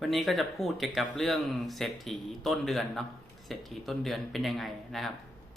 วันนี้ก็จะพูดเกี่ยวกับเรื่องเศรษฐีต้นเดือนเนาะเศรษฐีต้นเดือนเป็นยังไงนะครับ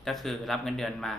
ก็คือรับเงินเดือนมา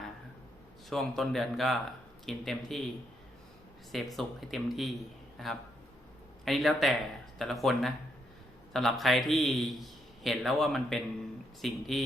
ช่วงต้นเดือนก็กินเต็มที่เสพสุขให้เต็มที่นะครับ อันนี้แล้วแต่แต่ละคนนะสำหรับใครที่เห็นแล้วว่ามันเป็นสิ่งที่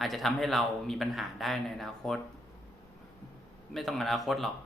อาจจะทำให้เรามีปัญหาได้ในอนาคต ไม่ต้องอนาคตหรอก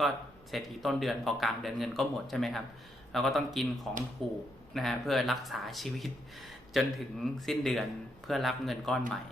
ก็เศรษฐีต้นเดือนพอกลางเดือนเงินก็หมดใช่ไหมครับ เราก็ต้องกินของถูก นะฮะเพื่อรักษาชีวิตจนถึงสิ้นเดือนเพื่อรับเงินก้อนใหม่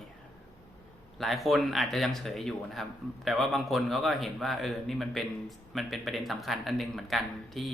หลายคนอาจจะยังเฉยอยู่นะครับ แต่ว่าบางคนเขาก็เห็นว่าเออนี่มันเป็นมันเป็นประเด็นสำคัญอันหนึงเหมือนกันที่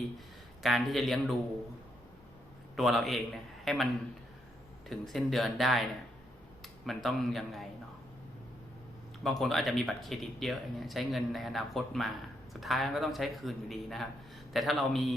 การที่จะเลี้ยงดูตัวเราเองเนี่ย ให้มันถึงเส้นเดือนได้เนี่ย มันต้องยังไงเนาะบางคนก็อาจจะมีบัตรเครดิตเยอะอย่างเงี้ยใช้เงินในอนาคตมา สุดท้ายก็ต้องใช้คืนอยู่ดีนะครับ แต่ถ้าเรามี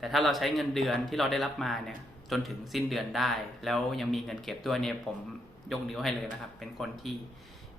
แต่ถ้าเราใช้เงินเดือนที่เราได้รับมาเนี่ยจนถึงสิ้นเดือนได้ แล้วยังมีเงินเก็บด้วยเนี่ยผมยกนิ้วให้เลยนะครับ เป็นคนที่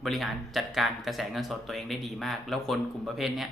บริหารจัดการกระแสเงินสดตัวเองได้ดีมาก แล้วคนกลุ่มประเภทเนี้ย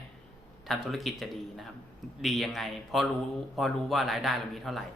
ทำธุรกิจจะดีนะครับ ดียังไงเพราะรู้เพอรู้ว่ารายได้เรามีเท่าไหร่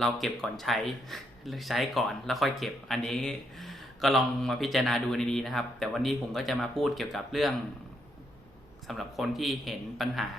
เราเก็บก่อนใช้หรือใช้ก่อนแล้วค่อยเก็บ อันนี้ก็ลองมาพิจารณาดูดีๆนะครับ แต่วันนี้ผมก็จะมาพูดเกี่ยวกับเรื่องสำหรับคนที่เห็นปัญหา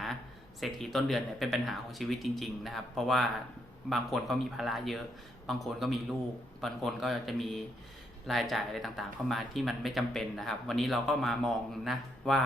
เศรษฐีต้นเดือนเนี่ยเป็นปัญหาของชีวิตจริง ๆ นะครับ เพราะว่าบางคนเขามีภาระเยอะ บางคนก็มีลูก บางคนก็จะมีรายจ่ายอะไรต่างๆ เข้ามาที่มันไม่จำเป็นนะครับ วันนี้เราก็มามองนะว่า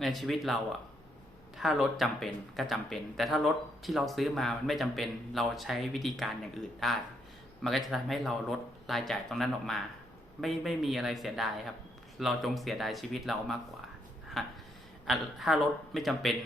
ในชีวิตเราอะถ้ารถจำเป็นก็จำเป็น แต่ถ้ารถที่เราซื้อมามันไม่จำเป็นเราใช้วิธีการอย่างอื่นได้ มันก็จะทำให้เราลดรายจ่ายตรงนั้นออกมา ไม่ไม่มีอะไรเสียดายครับ เราจงเสียดายชีวิตเรามากกว่าถ้ารถไม่จำเป็น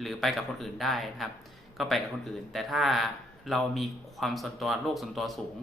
หรือไปกับคนอื่นได้นะครับ ก็ไปกับคนอื่น แต่ถ้าเรามีความส่วนตัวโลกส่วนตัวสูง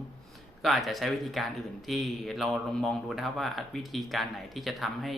ก็อาจจะใช้วิธีการอื่นที่เราลองมองดูนะครับว่าวิธีการไหนที่จะทำให้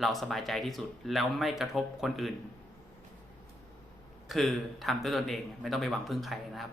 เราสบายใจที่สุด แล้วไม่กระทบคนอื่น คือทำด้วยตนเองไม่ต้องไปหวังพึ่งใครนะครับ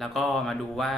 แล้วก็มาดูว่า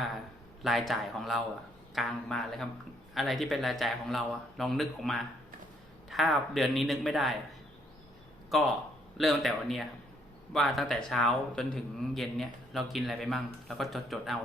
รายจ่ายของเราอะกลางมาเลยครับ อะไรที่เป็นรายจ่ายของเราอะลองนึกออกมา ถ้าเดือนนี้นึกไม่ได้ ก็ เริ่มตั้งแต่วันนี้ครับว่าตั้งแต่เช้าจนถึงเย็นเนี่ย เรากินอะไรไปมั่ง แล้วก็จดจดๆเอา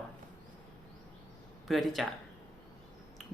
เพื่อที่จะ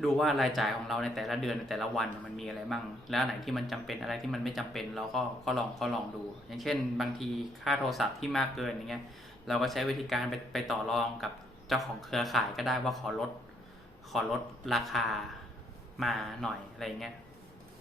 ดูว่ารายจ่ายของเราในแต่ละเดือนในแต่ละวันมันมีอะไรบ้าง แล้วไหนที่มันจำเป็นอะไรที่มันไม่จำเป็น เราก็ก็ลองก็ลองดู อย่างเช่น บางทีค่าโทรศัพท์ที่มากเกินอย่างเงี้ย เราก็ใช้วิธีการไปไปต่อรองกับเจ้าของเครือข่ายก็ได้ว่าขอลด ขอลดราคามาหน่อยอะไรเงี้ย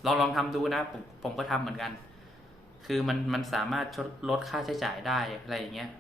ลองลองทำดูนะผมผมก็ทำเหมือนกัน คือมันมันสามารถชดลดค่าใช้จ่ายได้อะไรอย่างเงี้ย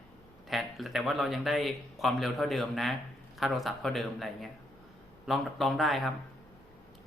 แทนแต่ว่าเรายังได้ความเร็วเท่าเดิมนะ ค่าโทรศัพท์เท่าเดิมอะไรเงี้ยลองลองได้ครับ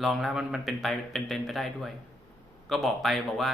ลองแล้วมันมันเป็นไปเป็นเป็นไปได้ด้วย ก็บอกไปบอกว่า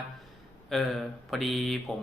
เออพอดีผม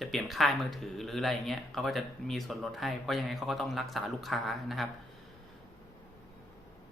จะเปลี่ยนค่ายมือถือหรืออะไรอย่างเงี้ยเขาก็จะมีส่วนลดให้ เพราะยังไงเขาก็ต้องรักษาลูกค้านะครับ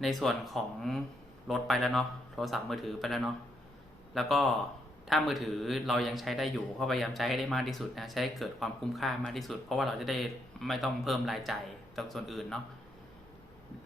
ในส่วนของลดไปแล้วเนาะโทรศัพท์มือถือไปแล้วเนาะแล้วก็ ถ้ามือถือเรายังใช้ได้อยู่ก็พยายามใช้ให้ได้มากที่สุดนะใช้ให้เกิดความคุ้มค่ามากที่สุด เพราะว่าเราจะได้ไม่ต้องเพิ่มรายจ่ายจากส่วนอื่นเนาะ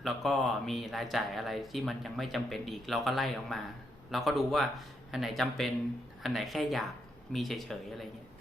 แล้วก็มีรายจ่ายอะไรที่มันยังไม่จำเป็นอีก เราก็ไล่ออกมา เราก็ดูว่าอันไหนจำเป็นอันไหนแค่อยากมีเฉยๆอะไรเงี้ย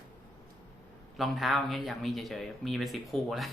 รองเท้าอย่างเงี้ยอยากมีเฉยๆมีเป็นสิบคู่แล้ว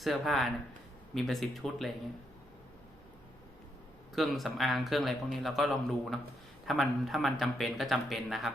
เสื้อผ้าเนี่ยมีเป็นสิบชุดอย่างเงี้ยเครื่องสำอางเครื่องอะไรพวกนี้เราก็ลองดูเนาะามันถ้ามันจำเป็นก็จำเป็นนะครับ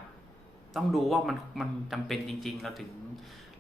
ต้องดูว่ามันมันจำเป็นจริง ๆ เราถึง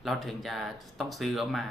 เราถึงจะต้องซื้อเอามา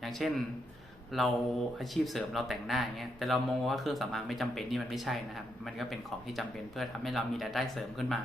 อย่างเช่น เราอาชีพเสริมเราแต่งหน้าอย่างเงี้ยแต่เรามองว่าเครื่องสำอางไม่จำเป็นนี่มันไม่ใช่นะครับ มันก็เป็นของที่จำเป็นเพื่อทำให้เรามีรายได้เสริมขึ้นมา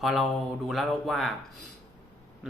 พอเราดูแล้วว่า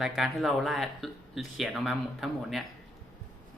รายการที่เราไล่เขียนออกมาหมดทั้งหมดเนี่ย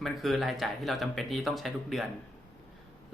มันคือรายจ่ายที่เราจำเป็นที่ต้องใช้ทุกเดือน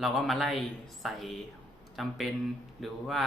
เราก็มาไล่ใส่ จำเป็นหรือว่า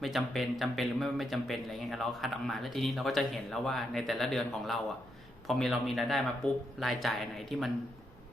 ไม่จำเป็นจำเป็นหรือไม่ไม่จำเป็นอะไรเงี้ยเราคัดออกมา แล้วทีนี้เราก็จะเห็นแล้วว่าในแต่ละเดือนของเราอะ พอมีเรามีรายได้มาปุ๊บรายจ่ายไหนที่มัน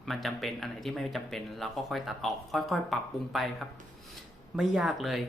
มันจำเป็นอันไหนที่ไม่จำเป็น เราก็ค่อยตัดออก ค่อย ๆ ปรับปรุงไปครับ ไม่ยากเลย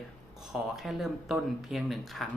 ขอแค่เริ่มต้นเพียงหนึ่งครั้ง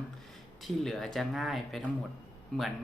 ที่เหลือจะง่ายไปทั้งหมดเหมือน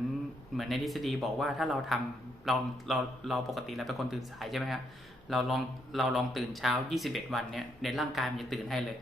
เหมือนในทฤษฎีบอกว่าถ้าเราทำเราเราเราปกติเราเป็นคนตื่นสายใช่ไหมครับ เราลองเราลองตื่นเช้า 21 วันเนี่ยในร่างกายมันจะตื่นให้เลย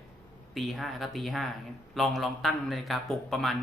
ตีห้าก็ตีห้าลองลองตั้งนาฬิกาปลุกประมาณ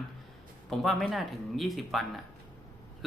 ผมว่าไม่น่าถึง 20 วันอะ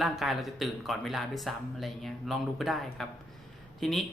ร่างกายเราจะตื่นก่อนเวลาด้วยซ้ำอะไรเงี้ยลองดูก็ได้ครับ ทีนี้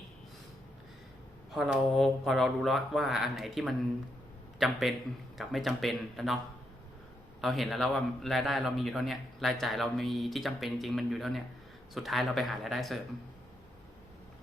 พอเราพอเรารู้แล้วว่าอันไหนที่มันจำเป็นกับไม่จำเป็นแล้วเนาะเราเห็นแล้วแล้วว่ารายได้เรามีอยู่เท่านี้รายจ่ายเรามีที่จำเป็นจริงมันอยู่เท่าเนี้ยสุดท้ายเราไปหารายได้เสริม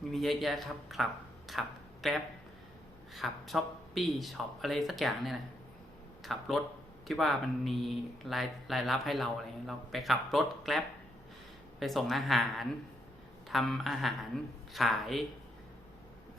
มีเยอะแยะครับขับขับแกร็บขับช้อปปี้ช็อปอะไรสักอย่างเนี่ยนะขับรถที่ว่ามันมีรายรายรับให้เราอะไรเงี้ยเราไปขับรถแกร็บไปส่งอาหารทำอาหารขาย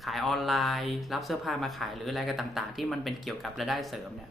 ขายออนไลน์ รับเสื้อผ้ามาขายหรืออะไรกันต่าง ๆ ที่มันเป็นเกี่ยวกับรายได้เสริมเนี่ย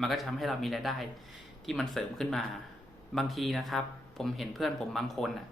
มันก็จะทำให้เรามีรายได้ที่มันเสริมขึ้นมา บางทีนะครับ ผมเห็นเพื่อนผมบางคนอะ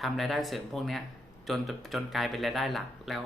ทำรายได้เสริมพวกเนี้ย จนจนกลายเป็นรายได้หลัก แล้ว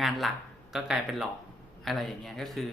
งานหลักก็กลายเป็นหลอกอะไรอย่างเงี้ยก็คือ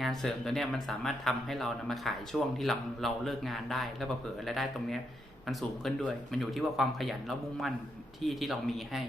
งานเสริมตัวเนี้ยมันสามารถทำให้เรานะมาขายช่วงที่เราเราเลิกงานได้ แล้วเผลอรายได้ตรงเนี้ยมันสูงขึ้นด้วย มันอยู่ที่ว่าความขยันแล้วมุ่งมั่นที่ที่เรามีให้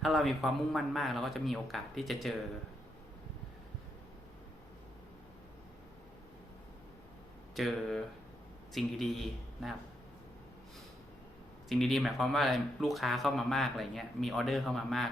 ถ้าเรามีความมุ่งมั่นมากเราก็จะมีโอกาสที่จะเจอ เจอสิ่งดีๆนะครับ สิ่งดีๆหมายความว่าอะไรลูกค้าเข้ามามากอะไรเงี้ยมีออเดอร์เข้ามามาก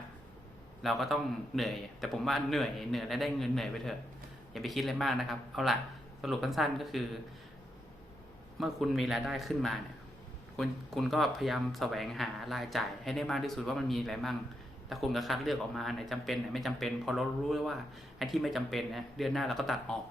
เราก็ต้องเหนื่อย แต่ผมว่าเหนื่อยเหนื่อยแล้วได้เงินเหนื่อยไปเถอะอย่าไปคิดอะไรมากนะครับ เอาละสรุปสั้นๆก็คือ เมื่อคุณมีรายได้ขึ้นมาเนี่ย คุณคุณก็พยายามแสวงหารายจ่ายให้ได้มากที่สุดว่ามันมีอะไรมั่งแล้วคุณก็คัดเลือกออกมาไหนจำเป็นไหนไม่จำเป็น พอเรารู้แล้วว่าไอ้ที่ไม่จำเป็นเนี่ยเดือนหน้าเราก็ตัดออก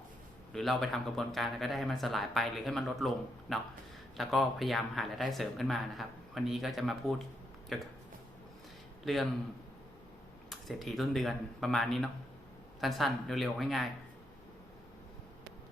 หรือเราไปทำกระบวนการแล้วก็ได้ให้มันสลายไปหรือให้มันลดลงเนาะแล้วก็พยายามหารายได้เสริมขึ้นมานะครับ วันนี้ก็จะมาพูดเกี่ยวกับเรื่องเศรษฐีต้นเดือนประมาณนี้เนาะสั้นๆ เร็วๆ ง่ายๆ